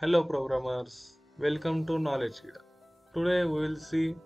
Hello programmers, welcome to Knowledge Kida. Today we will see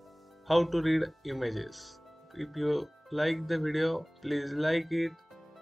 how to read images. If you like the video, please like it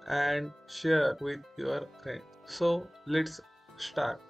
and share with your friends. So let's start.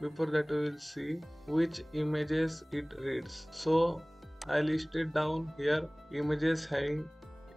Before that we will see which images it reads. So I listed down here images having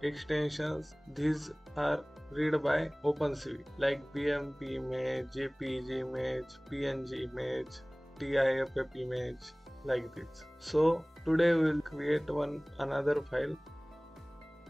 extensions. These are read by OpenCV like BMP image, JPG image, PNG image, TIFF image like this. So today we will create one another file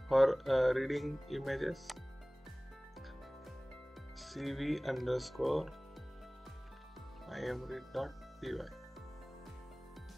for uh, reading images. Cv underscore imread.py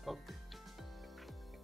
okay.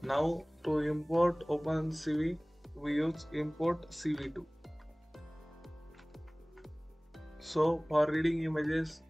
Now to import OpenCV we use import cv2 so for reading images,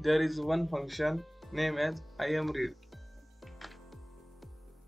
there is one function named as imread.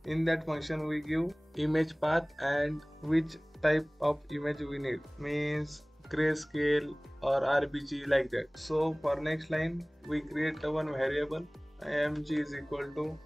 In that function, we give image path and which type of image we need means grayscale or RGB like that. So for next line, we create one variable img is equal to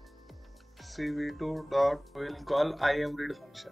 cv2 dot we'll call imread function.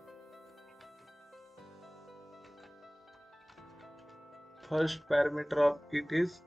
First parameter of it is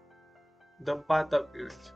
the path of image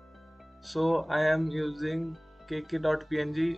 so i am using kk.png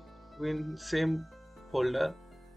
in same folder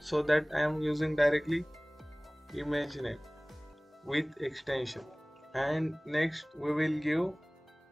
so that i am using directly image name with extension. And next we will give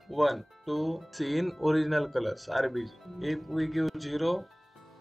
1 to see in original colors rbg hmm. if we give 0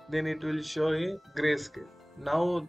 then it will show a grayscale now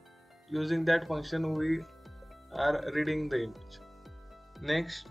using that function we are reading the image Next,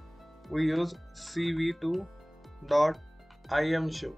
we use cv2 dot imshow.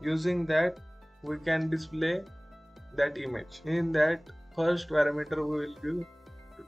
Using that, we can display that image. In that first parameter, we will give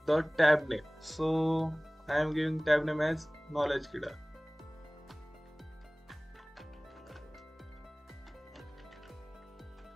the tab name. So I am giving tab name as knowledge kida.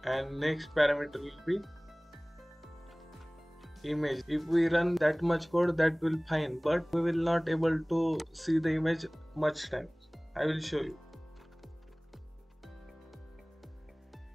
And next parameter will be image. If we run that much code that will fine but we will not able to see the image much time. I will show you.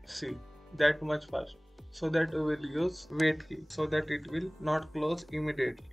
See that much fast. So that we will use wait key so that it will not close immediately.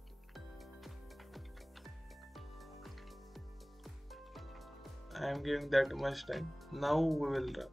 I am giving that much time. Now we will run.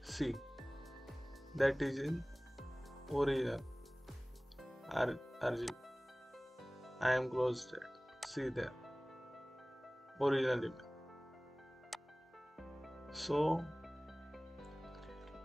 See that is in original RGB. I am close that. See there. Original image. So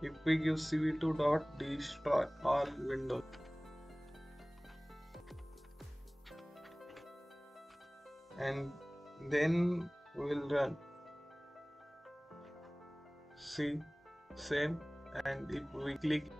if we give cv2 dot destroy all windows and then we will run see same and if we click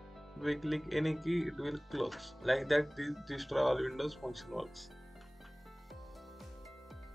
we click any key it will close. Like that this destroy all windows function works.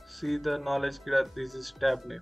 See the knowledge kida this is tab name.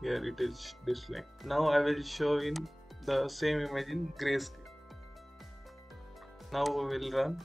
Here it is displaying now i will show in the same image in grayscale. Now we will run.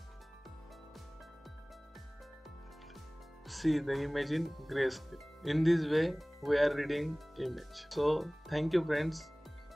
See the image in grayscale. In this way we are reading image. So thank you friends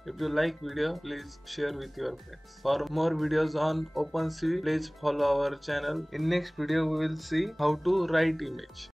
if you like video, please share with your friends. For more videos on OpenCV, please follow our channel. In next video, we will see how to write image.